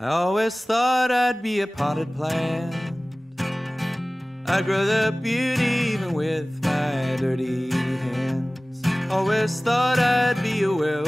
I always thought I'd be a potted plant. I'd grow the beauty even with my dirty hands. Always thought I'd be a well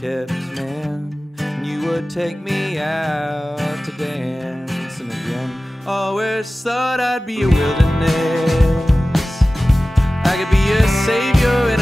kept man. And you would take me out to dance and again. Always thought I'd be a wilderness. I could be a savior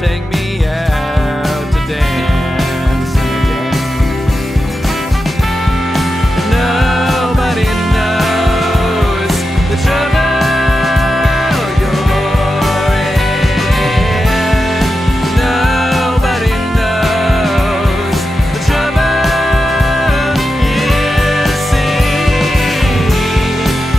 take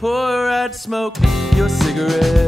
Poor, I'd smoke your cigarettes.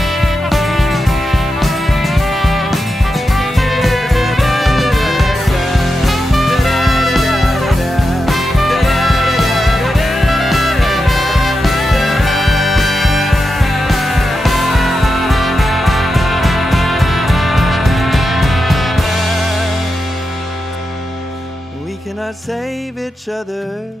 Cannot save each other.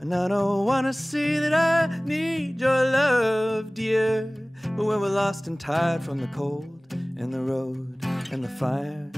And I don't wanna see that I need your love, dear. But when we're lost and tired from the cold and the road and the fire,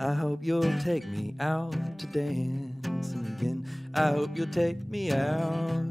I hope you'll take me out to dancing again. I hope you'll take me out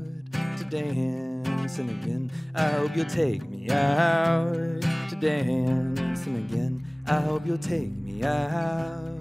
to dancing again. I hope you'll take me out to dancing again. I hope you'll take me out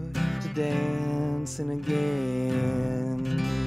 dancing again.